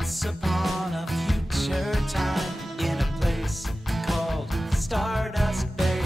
Once upon a future time, in a place called Stardust Bay,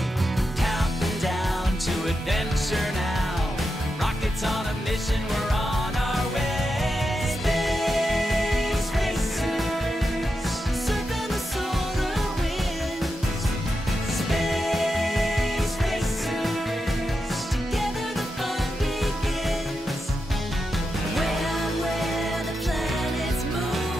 counting down to adventure now.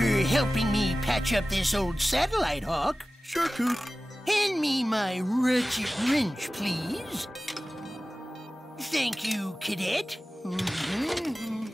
For helping me patch up this old satellite, Hawk. Sure, Coot. Hand me my ratchet wrench, please. Thank you, Cadet. Mhm.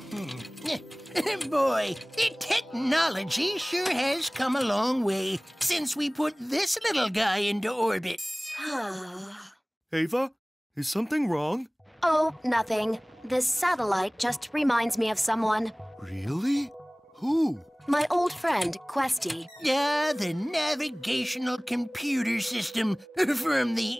Boy, the technology sure has come a long way since we put this little guy into orbit. Ava, is something wrong? Oh, nothing. This satellite just reminds me of someone. Really? Who? My old friend, Questy. Ah, the navigational computer system from the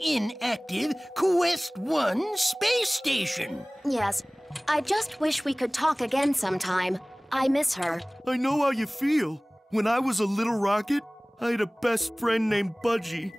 inactive Quest 1 space station. Yes, I just wish we could talk again sometime. I miss her. I know how you feel. When I was a little rocket, I had a best friend named Budgie.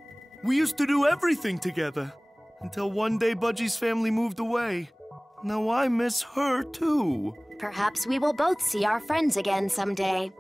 We used to do everything together. Until one day Budgie's family moved away. Now I miss her too. Perhaps we will both see our friends again someday.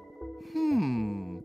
Hmm.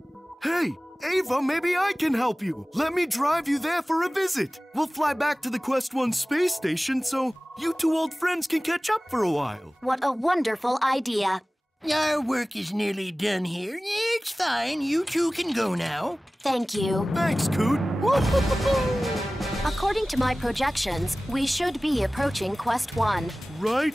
Hey, Ava, maybe I can help you. Let me drive you there for a visit. We'll fly back to the Quest 1 space station so you two old friends can catch up for a while. What a wonderful idea. Our work is nearly done here. It's fine. You two can go now. Thank you. Thanks, Coot. According to my projections, we should be approaching Quest 1. Right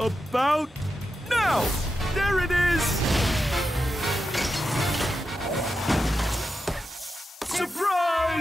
about now. There it is.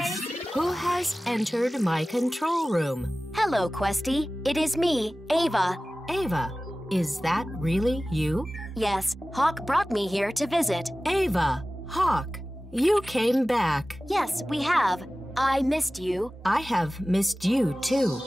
Surprise! Who has entered my control room? Hello, Questy. It is me, Ava. Ava, is that really you? Yes, Hawk brought me here to visit. Ava, Hawk, you came back. Yes, we have. I missed you. I have missed you too.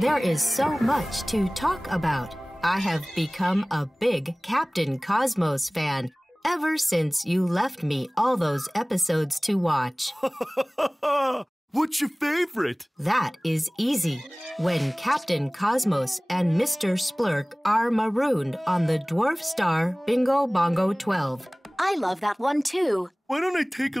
There is so much to talk about. I have become a big Captain Cosmos fan ever since you left me all those episodes to watch. What's your favorite? That is easy. When Captain Cosmos and Mr. Splurk are marooned on the dwarf star Bingo Bongo 12. I love that one too. Why don't I take a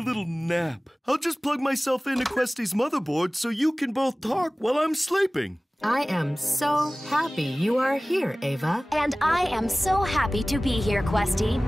little nap? I'll just plug myself into Questy's motherboard so you can both talk while I'm sleeping. I am so happy you are here, Ava. And I am so happy to be here, Questy.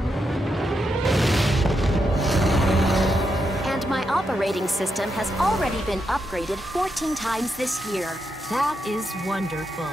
My operating system has already been upgraded 14 times this year. That is wonderful.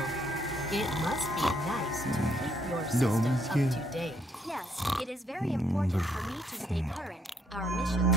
It must be nice to keep your systems up to date. Yes, it is very important for me to stay mm-hmm. current. Our mission.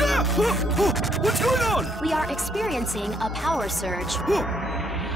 Yeah! Oh, oh, what's going on? We are experiencing a power surge. Oh,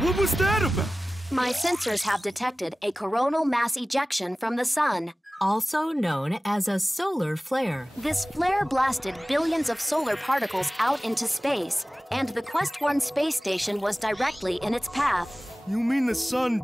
what was that about? My sensors have detected a coronal mass ejection from the sun. Also known as a solar flare. This flare blasted billions of solar particles out into space, and the Quest 1 space station was directly in its path. You mean the sun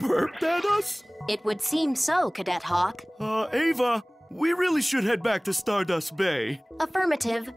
burped at us? It would seem so, Cadet Hawk. Uh, Ava, we really should head back to Stardust Bay. Affirmative.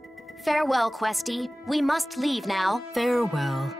Farewell, Questy. We must leave now. Farewell.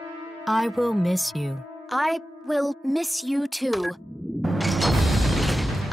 I will miss you. I will miss you too.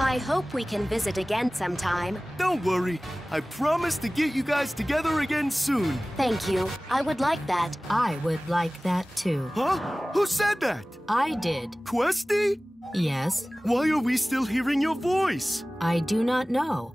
I hope we can visit again sometime. Don't worry. I promise to get you guys together again soon. Thank you. I would like that. I would like that too. Huh? Who said that? I did. Questy? Yes, Why are we still hearing your voice? I do not know.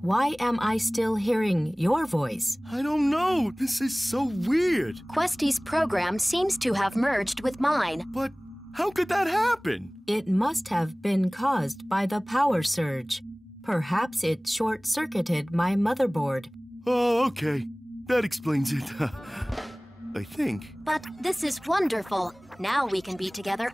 Why am I still hearing your voice? I don't know. This is so weird. Questy's program seems to have merged with mine. But how could that happen? It must have been caused by the power surge. Perhaps it short circuited my motherboard. Oh, okay. That explains it. I think. But this is wonderful. Now we can be together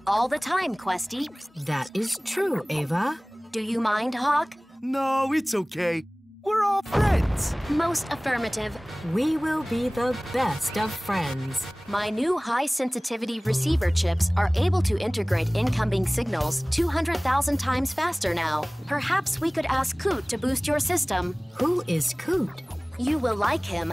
all the time, Questy. That is true, Ava. Do you mind, Hawk? No, it's okay. We're all friends. Most affirmative. We will be the best of friends. My new high sensitivity receiver chips are able to integrate incoming signals 200,000 times faster now. Perhaps we could ask Coot to boost your system. Who is Coot? You will like him.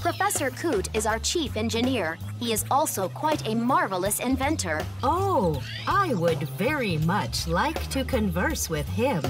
Professor Coot is our chief engineer. He is also quite a marvelous inventor. Oh, I would very much like to converse with him.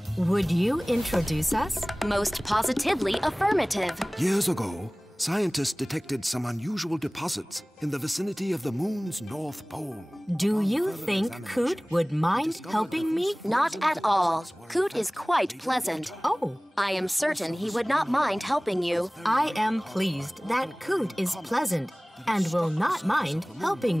Would you introduce us? Most positively affirmative. Years ago, scientists detected some unusual deposits in the vicinity of the moon's north pole. Do you think Coot would mind helping me? Not at all. Coot is quite pleasant. Oh, I am certain he would not mind helping you. I am pleased that Coot is pleasant and will not mind helping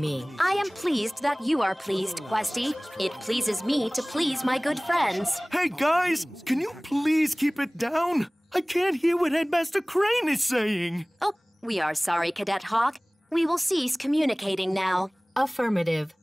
me. I am pleased that you are pleased, Questy. It pleases me to please my good friends. Hey, guys, can you please keep it down? I can't hear what Headmaster Crane is saying. Oh, we are sorry, Cadet Hawk. We will cease communicating now. Affirmative.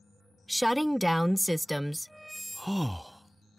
Shutting down systems. Oh.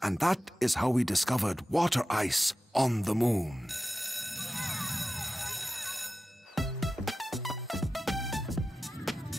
And that is how we discovered water ice on the moon.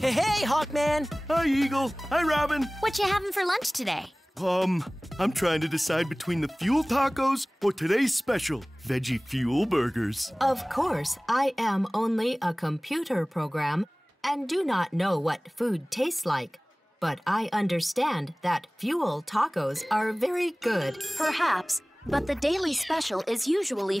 Hey, hey, Hawkman! Hi, Eagle. Hi, Robyn. What you having for lunch today? Um, I'm trying to decide between the fuel tacos or today's special, veggie fuel burgers. Of course, I am only a computer program and do not know what food tastes like. But I understand that fuel tacos are very good. Perhaps, but the daily special is usually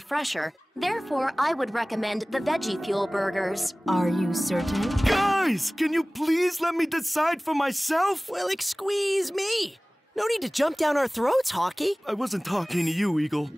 fresher. Therefore, I would recommend the Veggie Fuel Burgers. Are you certain? Guys, can you please let me decide for myself? Well, squeeze me! No need to jump down our throats, Hawky. I wasn't talking to you, Eagle.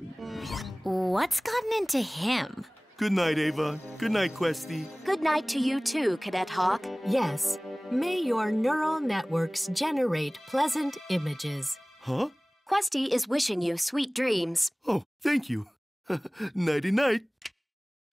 What's gotten into him? Good night, Ava. Good night, Questy. Good night to you too, Cadet Hawk. Yes. May your neural networks generate pleasant images. Huh? Questy is wishing you sweet dreams. Oh, thank you. Nighty night.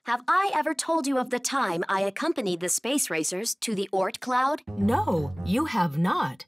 Have I ever told you of the time I accompanied the space racers to the Oort cloud? No, you have not.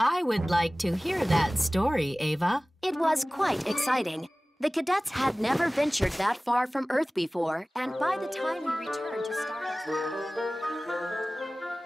I would like to hear that story, Ava. It was quite exciting. The cadets had never ventured that far from Earth before, and by the time we returned to Stardust,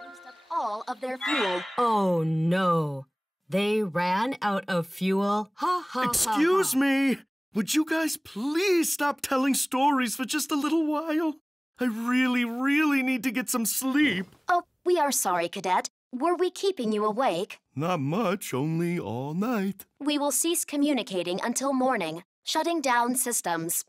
used up all of their fuel. Oh no. They ran out of fuel. Ha ha. ha, Excuse ha. me. Would you guys please stop telling stories for just a little while? I really, really need to get some sleep. Oh, we are sorry, Cadet. Were we keeping you awake? Not much, only all night. We will cease communicating until morning, shutting down systems.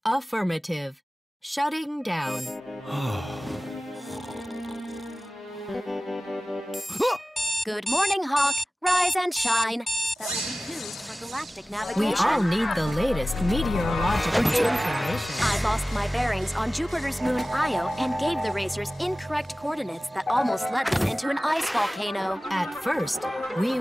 Affirmative. Shutting down. Good morning, Hawk. Rise and shine. That will be used for galactic navigation. We all need the latest meteorological information. I lost my bearings on Jupiter's moon Io and gave the racers incorrect coordinates that almost led them into an ice volcano. At first, we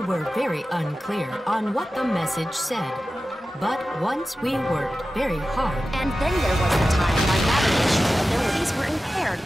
were very unclear on what the message said. But once we worked very hard, And then there was the time my navigational abilities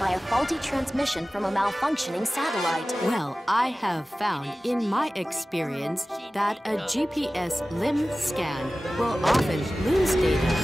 were impaired by a faulty transmission from a malfunctioning satellite. well, I have found in my experience that a GPS limb scan will often lose data.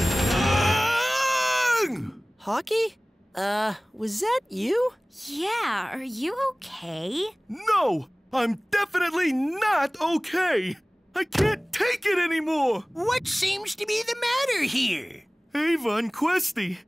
Hawky? Uh, was that you? Yeah, are you okay? No, I'm definitely not okay. I can't take it anymore. What seems to be the matter here? Ava and Questy,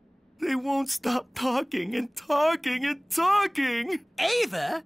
they won't stop talking and talking and talking. Ava?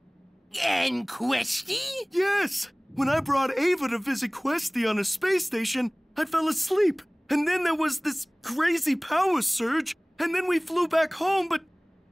And Questy? Yes, when I brought Ava to visit Questy on a space station, I fell asleep. And then there was this crazy power surge, and then we flew back home, but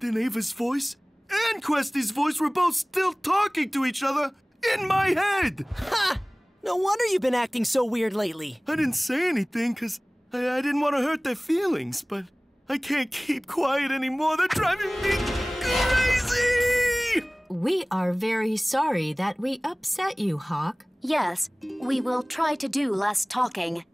then Ava's voice and Questy's voice were both still talking to each other in my head. Ha! No wonder you've been acting so weird lately. I didn't say anything because I, I didn't want to hurt their feelings, but I can't keep quiet anymore. They're driving me crazy! We are very sorry that we upset you, Hawk. Yes, we will try to do less talking.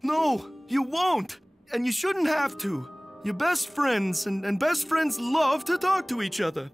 No, you won't. And you shouldn't have to. You're best friends, and, and best friends love to talk to each other.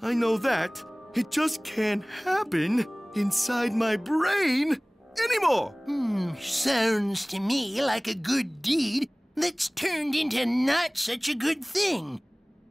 I know that. It just can't happen inside my brain anymore. Hmm, sounds to me like a good deed that's turned into not such a good thing.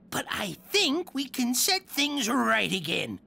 But I think we can set things right again.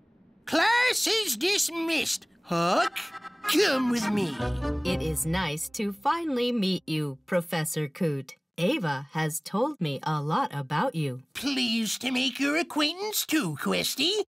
Class is dismissed. Hawk, come with me. It is nice to finally meet you, Professor Coot. Ava has told me a lot about you. Pleased to make your acquaintance too, Questy.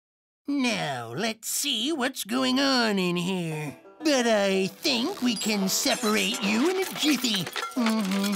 Now, let's see what's going on in here. But I think we can separate you in a jiffy. Mm-hmm.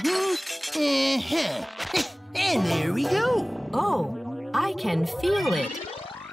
Uh-huh. and there we go. Oh, I can feel it.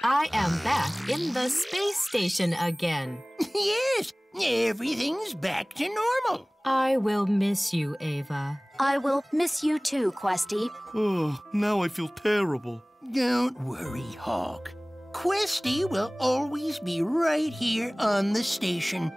I am back in the space station again. yes, everything's back to normal. I will miss you, Ava. I will miss you too, Questy. Oh, now I feel terrible. Don't worry, Hawk. Questy will always be right here on the station.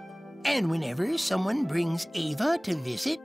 And whenever someone brings Ava to visit,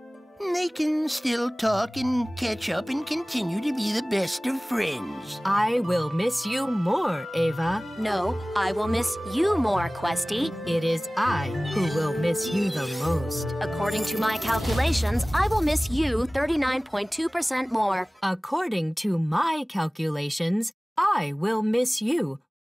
they can still talk and catch up and continue to be the best of friends. I will miss you more, Ava. No, I will miss you more, Questy. It is I who will miss you the most. According to my calculations, I will miss you 39.2% more. According to my calculations, I will miss you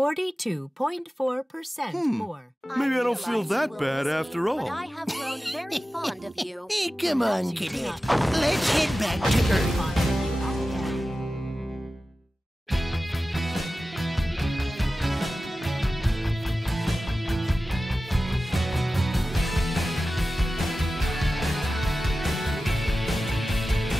42.4% hmm. more. Maybe I don't feel that bad miss me, after all. But I have grown very fond of you. Come on, Cadet. Let's head back to Earth.